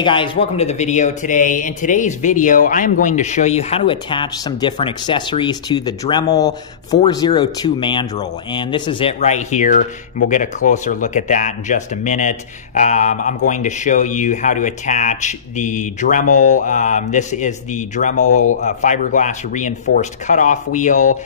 Hey guys, welcome to the video today. In today's video, I am going to show you how to attach some different accessories to the Dremel 402 mandrel. And this is it right here. And we'll get a closer look at that in just a minute. Um, I'm going to show you how to attach the Dremel. Um, this is the Dremel uh, fiberglass reinforced cutoff wheel.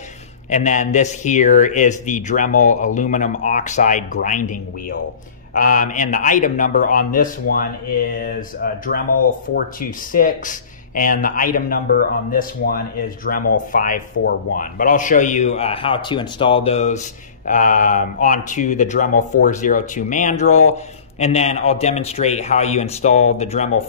And then this here is the Dremel aluminum oxide grinding wheel. Um, and the item number on this one is uh, Dremel 426 and the item number on this one is Dremel 541. But I'll show you uh, how to install those um, onto the Dremel 402 mandrel and then I'll demonstrate how you install the Dremel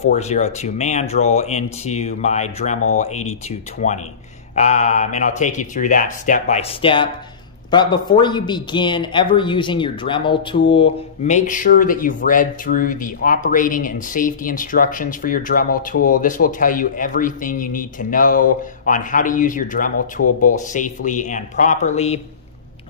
402 mandrel into my Dremel 8220. Um, and I'll take you through that step by step. But before you begin ever using your Dremel tool, make sure that you've read through the operating and safety instructions for your Dremel tool. This will tell you everything you need to know on how to use your Dremel tool both safely and properly.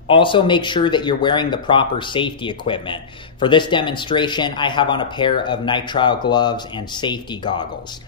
Also make sure that you're wearing the proper safety equipment. For this demonstration, I have on a pair of nitrile gloves and safety goggles.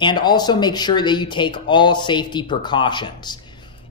And also make sure that you take all safety precautions.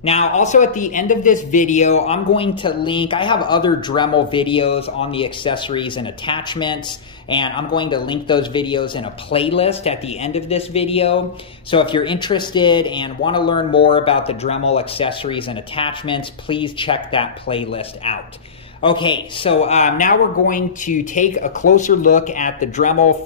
Now, also at the end of this video, I'm going to link, I have other Dremel videos on the accessories and attachments, and I'm going to link those videos in a playlist at the end of this video. So if you're interested and want to learn more about the Dremel accessories and attachments, please check that playlist out. Okay, so um, now we're going to take a closer look at the Dremel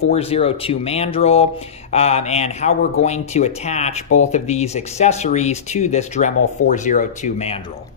402 mandrel um, and how we're going to attach both of these accessories to this Dremel 402 mandrel.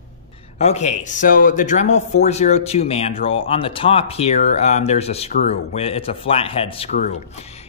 Okay, so the Dremel 402 mandrel, on the top here, um, there's a screw. It's a flathead screw.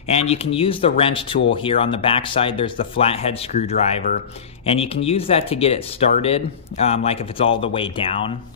And you can use the wrench tool here on the backside. There's the flathead screwdriver. And you can use that to get it started, um, like if it's all the way down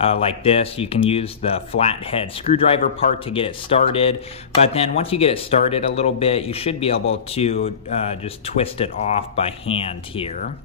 uh, like this. You can use the flathead screwdriver part to get it started. But then once you get it started a little bit, you should be able to uh, just twist it off by hand here,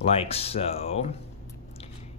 like so.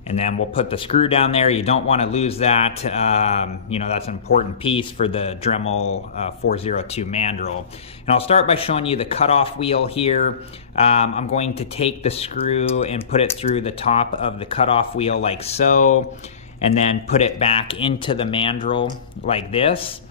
And then we'll put the screw down there. You don't want to lose that. Um, you know, that's an important piece for the Dremel uh, 402 mandrel. And I'll start by showing you the cutoff wheel here. Um, I'm going to take the screw and put it through the top of the cutoff wheel like so and then put it back into the mandrel like this.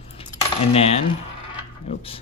And then, oops,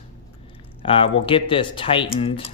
uh, we'll get this tightened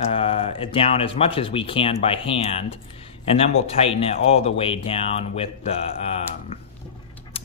uh, down as much as we can by hand. And then we'll tighten it all the way down with the um,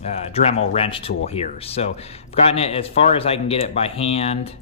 uh, Dremel wrench tool here. So I've gotten it as far as I can get it by hand.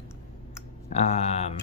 Um,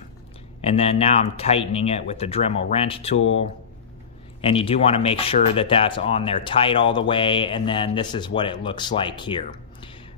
and then now I'm tightening it with the Dremel wrench tool and you do want to make sure that that's on there tight all the way and then this is what it looks like here.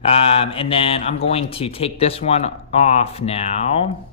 Um, and then I'm going to take this one off now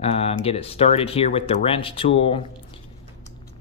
um, get it started here with the wrench tool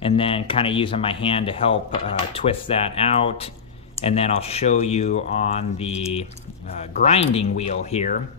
and then kind of using my hand to help uh, twist that out. And then I'll show you on the uh, grinding wheel here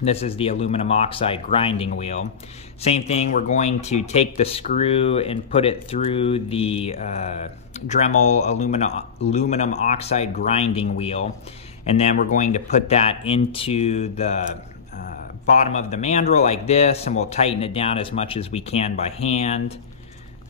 this is the aluminum oxide grinding wheel. Same thing, we're going to take the screw and put it through the uh, Dremel aluminum, aluminum oxide grinding wheel. And then we're going to put that into the uh, bottom of the mandrel like this, and we'll tighten it down as much as we can by hand,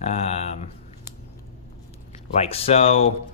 um, like so.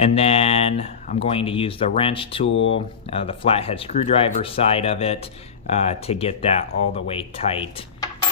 And then I'm going to use the wrench tool, uh, the flathead screwdriver side of it, uh, to get that all the way tight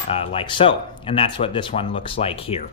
uh, like so. And that's what this one looks like here.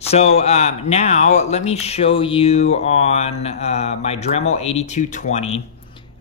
So um, now let me show you on uh, my Dremel 8220.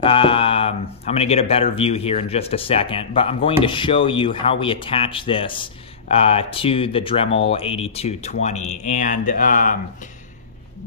Um, I'm going to get a better view here in just a second, but I'm going to show you how we attach this uh, to the Dremel 8220. And um,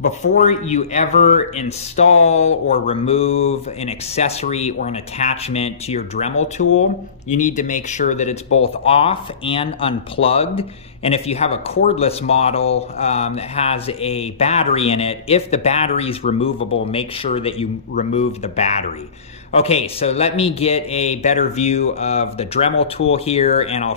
before you ever install or remove an accessory or an attachment to your Dremel tool, you need to make sure that it's both off and unplugged. And if you have a cordless model um, that has a battery in it, if the battery is removable, make sure that you remove the battery. Okay, so let me get a better view of the Dremel tool here and I'll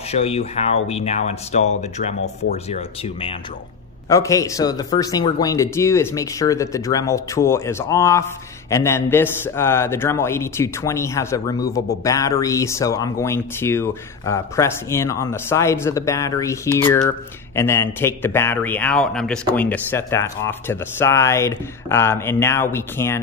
show you how we now install the Dremel 402 mandrel. Okay, so the first thing we're going to do is make sure that the Dremel tool is off. And then this, uh, the Dremel 8220 has a removable battery, so I'm going to uh, press in on the sides of the battery here and then take the battery out and I'm just going to set that off to the side. Um, and now we can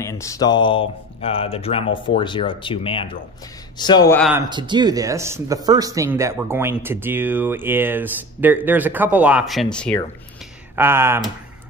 install uh, the Dremel 402 mandrel. So um, to do this, the first thing that we're going to do is, there, there's a couple options here. Um,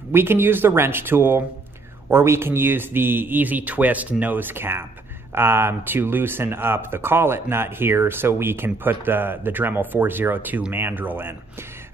we can use the wrench tool or we can use the easy twist nose cap um, to loosen up the collet nut here so we can put the, the Dremel 402 mandrel in.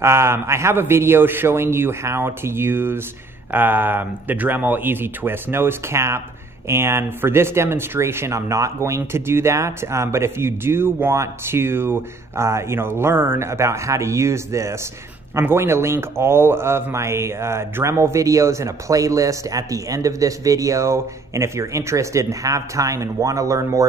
Um, I have a video showing you how to use um, the Dremel Easy Twist nose cap. And for this demonstration, I'm not going to do that. Um, but if you do want to, uh, you know, learn about how to use this, I'm going to link all of my uh, Dremel videos in a playlist at the end of this video. And if you're interested and have time and want to learn more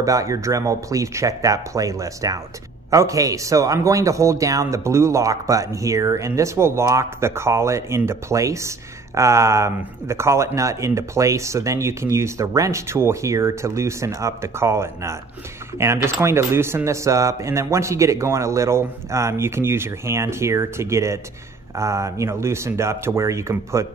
about your Dremel, please check that playlist out. Okay, so I'm going to hold down the blue lock button here, and this will lock the collet into place um, the collet nut into place. So then you can use the wrench tool here to loosen up the collet nut. And I'm just going to loosen this up. And then once you get it going a little, um, you can use your hand here to get it uh, you know, loosened up to where you can put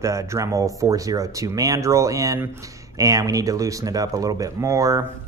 the Dremel 402 mandrel in. And we need to loosen it up a little bit more.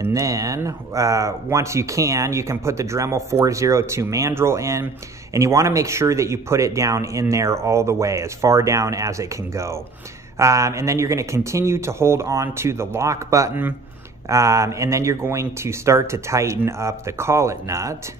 And then uh, once you can, you can put the Dremel 402 mandrel in. And you want to make sure that you put it down in there all the way, as far down as it can go. Um, and then you're going to continue to hold on to the lock button. Um, and then you're going to start to tighten up the collet nut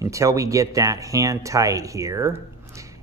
until we get that hand tight here.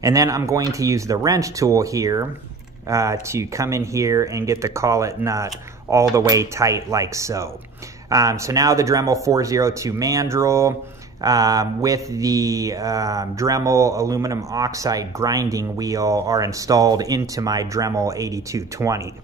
And then I'm going to use the wrench tool here uh, to come in here and get the collet nut all the way tight like so. Um, so now the Dremel 402 mandrel um, with the um, Dremel aluminum oxide grinding wheel are installed into my Dremel 8220.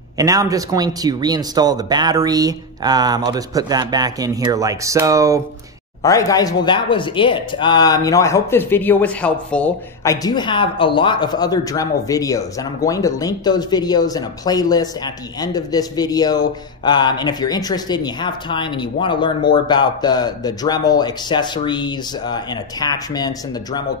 And now I'm just going to reinstall the battery. Um, I'll just put that back in here like so. All right, guys, well, that was it. Um, you know, I hope this video was helpful. I do have a lot of other Dremel videos, and I'm going to link those videos in a playlist at the end of this video. Um, and if you're interested and you have time and you want to learn more about the, the Dremel accessories uh, and attachments and the Dremel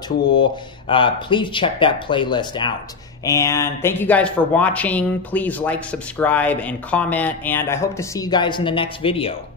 tool, uh, please check that playlist out. And thank you guys for watching. Please like, subscribe, and comment, and I hope to see you guys in the next video.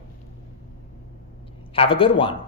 Have a good one.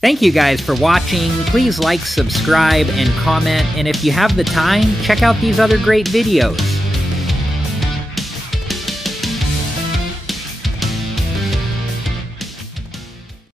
Thank you guys for watching. Please like, subscribe, and comment. And if you have the time, check out these other great videos.